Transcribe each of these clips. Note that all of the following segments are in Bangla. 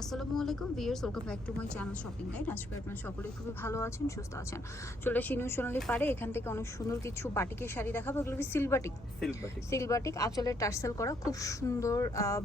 আসসালামু আলাইকুম viewers welcome back to my channel shopping guide. আজকে আপনারা সকলে খুবই ভালো আছেন সুস্থ আছেন। চলে আসি নিউ সোনালি পারে এখান থেকে অনেক সুন্দর কিছু বাটিকের শাড়ি দেখাবো। এগুলো কি silk batik silk batik silk batik আঁচলের টার্সেল করা। খুব সুন্দর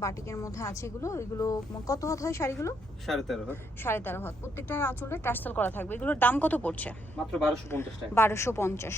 বাটিকের মধ্যে আছে এগুলো। এগুলো কত হাত হয় শাড়িগুলো? সাড়ে তেরো হাত। সাড়ে তেরো হাত। প্রত্যেকটা আঁচলের টার্সেল করা থাকবে। এগুলোর দাম কত পড়ছে? মাত্র বারোশো পঞ্চাশ টাকা। বারোশো পঞ্চাশ।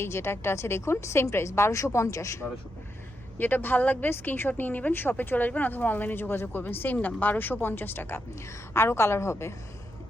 এই যেটা একটা আছে দেখুন সেম প্রাইস বারোশো পঞ্চাশ। বারোশো যেটা ভালো লাগবে স্ক্রিনশট নিয়ে নেবেন শপে চলে আসবেন অথবা অনলাইনে যোগাযোগ করবেন। সেম দাম বারোশো পঞ্চাশ টাকা। আরও কালার হবে।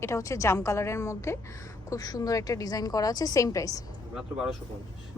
এটা হচ্ছে জাম কালারের মধ্যে। খুব সুন্দর একটা ডিজাইন করা আছে সেম প্রাইস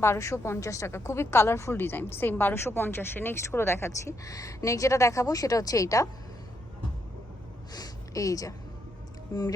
বারোশো পঞ্চাশ। টাকা। খুবই কালারফুল ডিজাইন সেম বারোশো পঞ্চাশে। নেক্সটগুলো দেখাচ্ছি। নেক্সট যেটা দেখাবো সেটা হচ্ছে এইটা। এই যে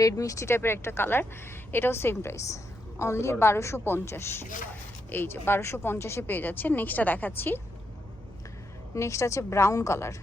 রেড মিষ্টি টাইপের একটা কালার এটাও সেম প্রাইস অনলি বারোশো পঞ্চাশ। এই যে বারোশো পঞ্চাশে পেয়ে যাচ্ছে। নেক্সটটা দেখাচ্ছি। নেক্সট আছে ব্রাউন কালার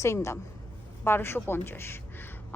সেম দাম বারোশো পঞ্চাশ।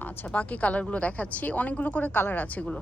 আচ্ছা বাকি কালারগুলো দেখাচ্ছি। অনেকগুলো করে কালার আছে এগুলো।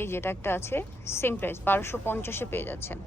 এই যেটা একটা আছে সেম প্রাইস বারোশো পঞ্চাশে পেয়ে যাচ্ছেন।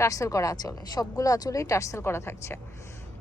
টার্সেল করা আঁচলে সবগুলো আঁচলেই টার্সেল করা থাকছে।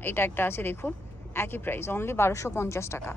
এটা একটা আছে দেখুন একই প্রাইস অনলি বারোশো পঞ্চাশ টাকা।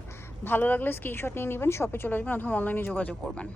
ভালো লাগলে স্ক্রিনশট নিয়ে নেবেন শপে চলে আসবেন অথবা অনলাইনে যোগাযোগ করবেন।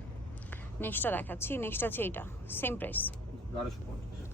নেক্সটটা দেখাচ্ছি। নেক্সট আছে এইটা। সেম প্রাইস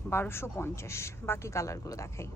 বারোশো পঞ্চাশ। বাকি কালারগুলো দেখাই।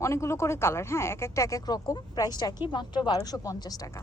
অনেকগুলো করে কালার হ্যাঁ? এক একটা এক এক রকম। প্রাইসটা একই মাত্র বারোশো পঞ্চাশ টাকা।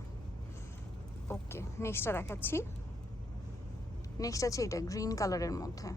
ওকে নেক্সটটা দেখাচ্ছি। নেক্সট আছে এটা গ্রিন কালারের মধ্যে।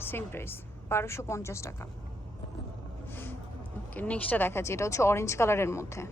সেম প্রাইস বারোশো পঞ্চাশ টাকা। ওকে নেক্সটটা দেখাচ্ছি। এটা হচ্ছে অরেঞ্জ কালারের মধ্যে।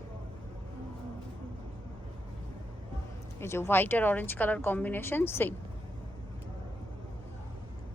এই যে হোয়াইট আর অরেঞ্জ কালার কম্বিনেশন সেম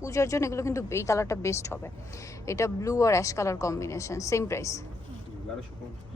পূজার জন্য এগুলো কিন্তু এই কালারটা বেস্ট হবে। এটা ব্লু আর ash colour combination same price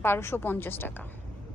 বারোশো পঞ্চাশ টাকা।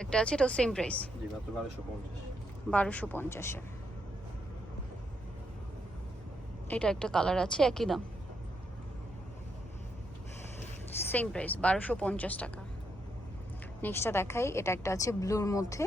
একটা আছে, এটাও সেম প্রাইস বারোশো পঞ্চাশ। এটা একটা কালার আছে, একই দাম। সেম প্রাইস বারোশো পঞ্চাশ টাকা। নেক্সটটা দেখাই, এটা একটা আছে ব্লুর মধ্যে।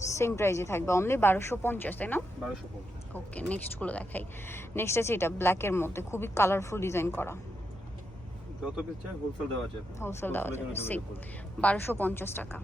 সেম প্রাইসে থাকবে অনলি বারোশো পঞ্চাশ তাই না? ওকে নেক্সটগুলো দেখাই। নেক্সট আছে এটা ব্ল্যাকের মধ্যে খুবই কালারফুল ডিজাইন করা। যত পিস চাই হোলসেল দেওয়া যাবে হোলসেল দেওয়া যাবে সেম টাকা।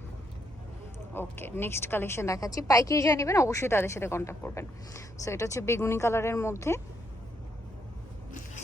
ওকে নেক্সট কালেকশন দেখাচ্ছি। পাইকারি যা নেবেন অবশ্যই তাদের সাথে কন্ট্যাক্ট করবেন। সো এটা হচ্ছে বেগুনি কালারের মধ্যে।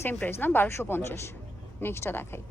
সেম প্রাইস না? বারোশো পঞ্চাশ। নেক্সটটা দেখাই।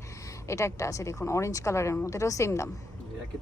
এটা একটা আছে দেখুন অরেঞ্জ কালারের মধ্যে এটাও সেম দাম। একই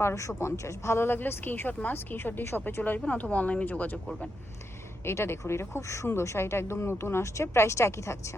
বারোশো পঞ্চাশ। ভালো লাগলে স্ক্রিনশট মাস স্ক্রিনশট দিয়ে শপে চলে আসবেন অথবা অনলাইনে যোগাযোগ করবেন। এটা দেখুন এটা খুব সুন্দর শাড়িটা একদম নতুন আসছে প্রাইসটা একই থাকছে।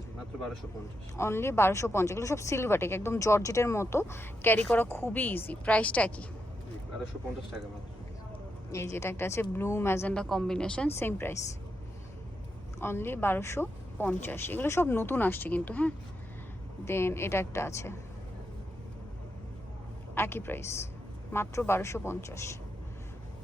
অনলি বারোশো পঞ্চাশ। এগুলো সব সিলভারটেক একদম জর্জেটের মতো। ক্যারি করা খুবই ইজি প্রাইসটা একই। এই যেটা একটা আছে blue magenta combination same price only বারোশো পঞ্চাশ এগুলো সব নতুন আসছে কিন্তু হ্যাঁ? দেন এটা একটা আছে। একই প্রাইস মাত্র বারোশো পঞ্চাশ।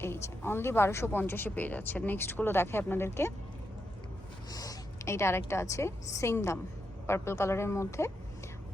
এই যে অনলি বারোশো পঞ্চাশে পেয়ে যাচ্ছে। নেক্সটগুলো দেখাই আপনাদেরকে। এইটা আরেকটা আছে সেম দাম। পার্পল কালারের মধ্যে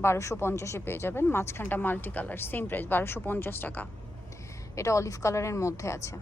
বারোশো পঞ্চাশে পেয়ে যাবেন। মাঝখানটা মাল্টি কালার সেম প্রাইস বারোশো পঞ্চাশ টাকা। এটা অলিভ কালারের মধ্যে আছে।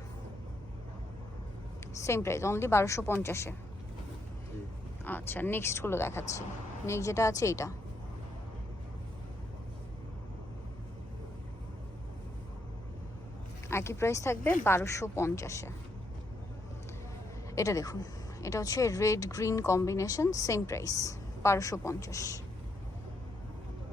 সেম প্রাইস অনলি বারোশো পঞ্চাশে। আচ্ছা নেক্সটগুলো দেখাচ্ছি। নেক্সট যেটা আছে এইটা। একই প্রাইস থাকবে বারোশো পঞ্চাশে। এটা দেখুন, এটা হচ্ছে red green combination same price বারোশো পঞ্চাশ।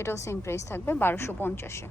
এটাও সেম প্রাইস থাকবে বারোশো পঞ্চাশে।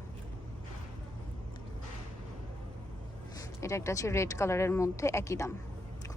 এটা একটা আছে রেড কালারের মধ্যে একই দাম।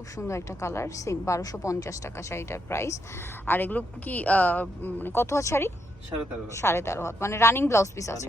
খুব সুন্দর একটা কালার সেম বারোশো পঞ্চাশ টাকা শাড়িটার প্রাইস আর এগুলো কি মানে কত হাত শাড়ি? সাড়ে তেরো হাত। মানে রানিং ব্লাউজ পিস আছে।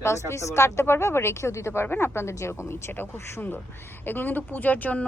ব্লাউজ পিস কাটতে পারবে আবার রেখেও দিতে পারবেন আপনাদের যেরকম ইচ্ছে খুব সুন্দর। এগুলো কিন্তু পূজার জন্য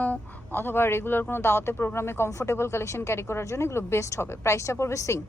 অথবা রেগুলার কোনো দাওয়াতে প্রোগ্রামে কমফোর্টেবল কালেকশন ক্যারি করার জন্য এগুলো বেস্ট হবে। প্রাইসটা পড়বে সেম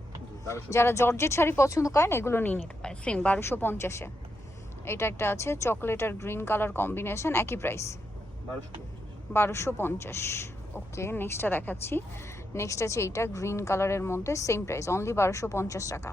যারা জর্জেট শাড়ি পছন্দ করেন এগুলো নিয়ে নিতে পারেন। সেম বারোশো পঞ্চাশে। এটা একটা আছে চকলেট আর গ্রিন কালার কম্বিনেশন একই প্রাইস বারোশো পঞ্চাশ। ওকে নেক্সটটা দেখাচ্ছি। নেক্সট আছে এইটা গ্রিন কালারের মধ্যে সেম প্রাইস অনলি বারোশো পঞ্চাশ টাকা।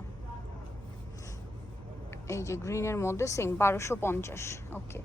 এই যে গ্রিনের মধ্যে সেম বারোশো পঞ্চাশ। ওকে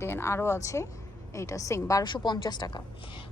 দেন আরও আছে, এইটা সেম বারোশো পঞ্চাশ টাকা।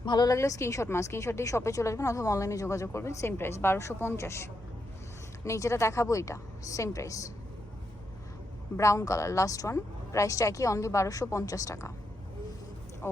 ভালো লাগলে স্ক্রিনশট মা স্ক্রিনশট দিয়ে শপে চলে আসবেন অথবা অনলাইনে যোগাযোগ করবেন সেম প্রাইস বারোশো পঞ্চাশ। নেই যেটা দেখাবো এটা same price brown colour last one প্রাইসটা একই অনলি বারোশো পঞ্চাশ টাকা।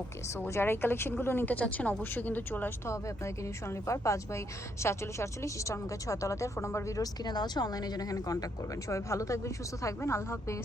ওকে সো যারা এই কালেকশনগুলো নিতে চাচ্ছেন, অবশ্যই কিন্তু চলে আসতে হবে আপনাদেরকে নিউ সোনালি পার পাঁচ বাই সাতচল্লিশ, আটচল্লিশ ইস্টার ছয়তলাতে ফোন নাম্বার ভিডিওস কিনে দেওয়া আছে অনলাইনে জন্য এখানে কন্ট্যাক্ট করবেন। সবাই ভালো থাকবেন, সুস্থ থাকবেন, আল্লাহ হাফেজ।